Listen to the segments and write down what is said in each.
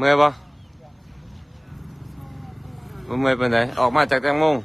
เมื่อยบ่บ่เมื่อยปานใดออกมาจากจังโมง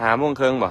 หาโมงครึ่งบ่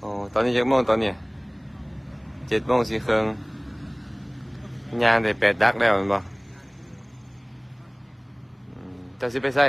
โอ้ตอนนี้จักโมงตอนนี้เจ็ดโมงสี่ครึ่งยางได้แปดดักแล้วม่นบ่อืมเจ้าสิไปใส่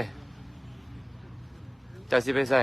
จ้าสิไปใส่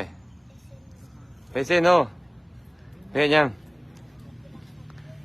ไปเซโนไปเฮ็ดหยัง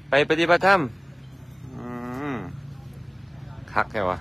ไปปฏิบัติธรรม คักแค่วะ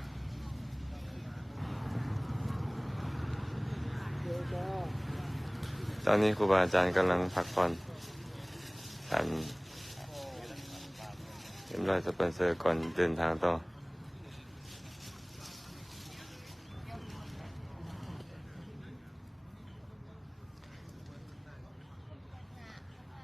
ตอนนี้ครูบาอาจารย์กำลังพักผ่อนกันเรียบร้อยสปอนเซอร์ก่อนเดินทางต่อ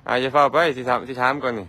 อาจจะเฝ้าไปที่ถามที่ถามก่อนนี่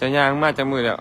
จะย่างมาจากมือแล้ว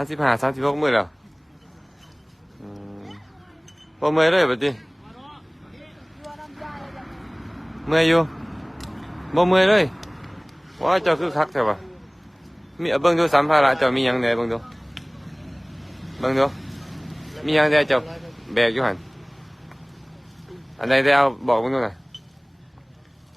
ามสิบห้าสามสิบหกมือแล้วอืมบ่เมื่อยเลยบัดนี้เมื่อยอยู่บ่เมื่อยเลยว่าเจ้าคือคักแท้วะมีเบิ่งดูสัมภาระเจ้ามียังแหน่เบิ่งดูเบิ่งดูมียังแหน่เจ้าแบกอยู่หันอันใดได้เอาบอกเบิ่งดูหน่อย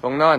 ทงนอน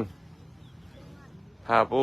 ผ้าปู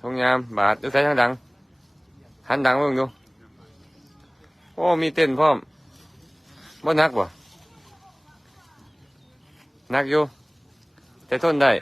ทงยามบาทดูใส่ทางดัง หันดังเบิ่งดู โอ้ มีเต้นพร้อมบ่นักบ่นักอยู่ แต่ทนได้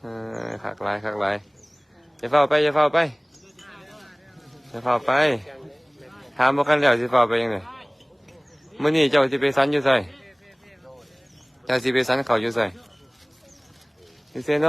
เออขักลายขักลายอย่าเฝ้าไปอย่าเฝ้าไปอย่าเฝ้าไป ถามบ่คันแล้วสิเฝ้าไปยังไงมื้อนี้เจ้าสิไปสันอยู่ไสยาสีเบสันเขาอยู่ใส่ยูเซโน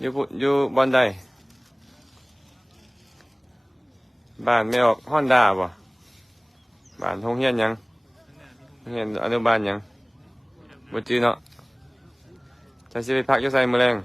อยู่ปุอยู่บอนใด บ้านไม่ออกฮอนด้าบ่บ้านทงเฮียนยังเฮียนอนุบาลยังบ่จื้อเนาะจะสิไปพักอยู่ใส่มื้อแรง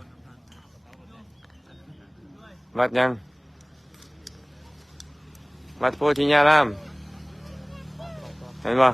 วัดยัง วัดโพธิญาราม เห็นบ่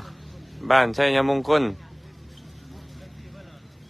บ้านชัยมงคล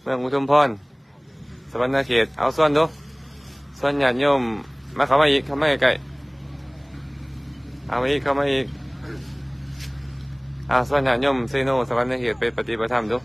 เมืองอุทุมพร สวรรณเขต เอาส่วนดูส่วนญาติโยม มาเข้ามาอีกเข้ามาใกล้ๆ เอามาอีกเข้ามาอีกอาสวนญาติโยมเซโนสวรรณเขตไปปฏิบัติธรรมดู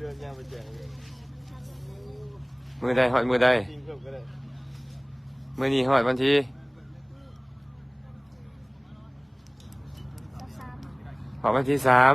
เดินยางไปแจกมือใดหอดมือใดมือนี้หอดวันที่หอดวันที่สาม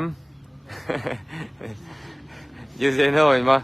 ยูเซโนเห็นปะ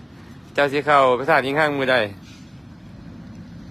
เจ้าสิเข้าพระธาตุยิงห้างมือใด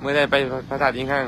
มื่อใดไปพระธาตุยิงห้าง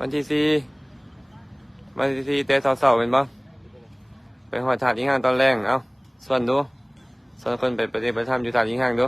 วันที่สี่วันที่สี่แต่เสาๆเป็นปะไปหอดถาดยิงห้างตอนแรกเอาส่วนดูส่วนคนไปปฏิบัติธรรมอยู่ถาดยิงห้างดู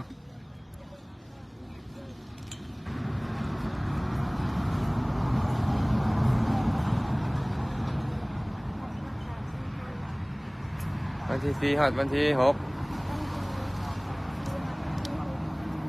วันที่สี่ฮอดวันที่หก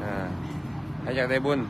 อ่าถ้าอยากได้บุญ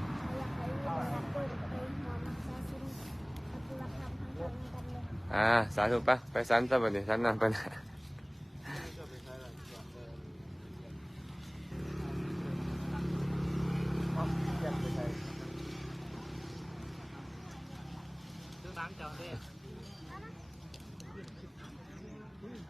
อ่าสาธุปะไปสันซะบัดนี้สันนำกัน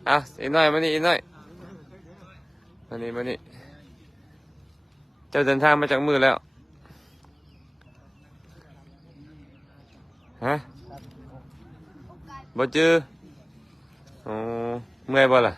อะอีกหน่อยมานี่อีกหน่อยมานี่มานี่เจ้าเดินทางมาจากมือแล้วฮะ บ่จืออ๋อเมื่อยบ่ล่ะ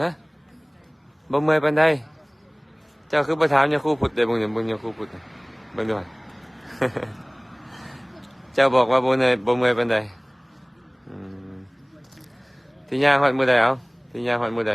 ฮะบ่เมื่อยปานใดเจ้าคือบ่ถามยาคู่พุทธได้บ่เนี่ยบ่ยาคู่พุทธน่ะเบิ่งดูหั่นเจ้าบอกว่าบ่เมื่อยบ่เมื่อยปานใดอืมที่ย่างหอดมือใดเอาที่ย่างหอดมือใด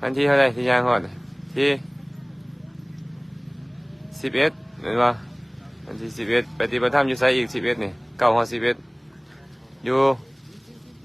วันที่เท่าไรที่ย่างหอดที่ สิบเอ็ดเห็นปะวันที่สิบเอ็ดปฏิบัติธรรมอยู่ไซอีกสิบเอ็ดนี่เก้าหอสิบเอ็ดอยู่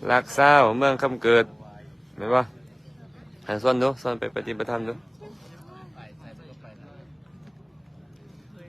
หลักเศร้าเมืองคำเกิดเห็นปะหันส่วนดูส่วนไปปฏิบัติธรรมดู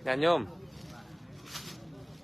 ญาติโยม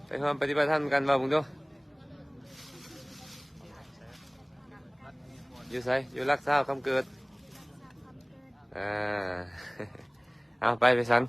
ไปความปฏิบัติธรรมกันว่าบุงดูอยู่ไสอยู่รักษาคำเกิด อ่า เอาไปไปสัน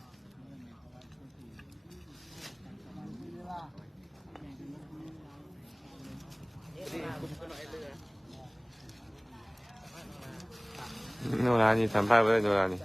โนรานี่สัมภาษณ์ไปเลยโนรานี่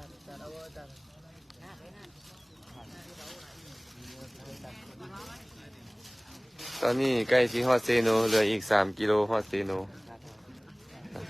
ตอนนี้ใกล้ที่ฮอดเซโนเหลืออีกสามกิโลฮอดเซโน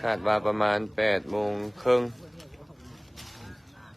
คาดว่าประมาณแปดโมงครึ่ง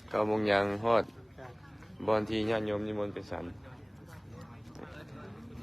เก้าโมงยังฮอดบอนที่ญาติโยมนิมนต์ไปสัน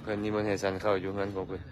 เพิ่อนนิมนต์ให้สันเข้าอยู่เงินของเพิ่น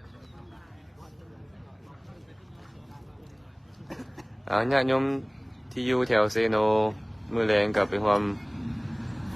อาญาติโยม ที่อยู่แถวเซโนมือแรงกับไปความ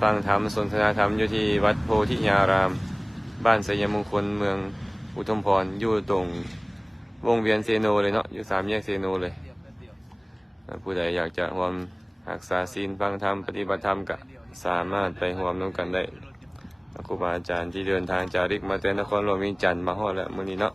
ฟังธรรมสนทนาธรรมอยู่ที่วัดโพธิยาราม บ้านสยามมงคลเมืองอุทุมพรอยู่ตรงวงเวียนเซโนเลยเนาะอยู่สามแยกเซโนเลย ผู้ใดอยากจะรวมรักษาศีลฟังธรรมปฏิบัติธรรมก็สามารถไปรวมน้ำกันได้ครูบาอาจารย์ที่เดินทางจาริกมาแต่นครหลวงวิจันทร์มาฮอดแล้วมื้อนี้เนาะ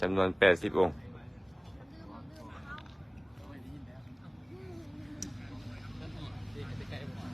จำนวน 80 องค์ everyone.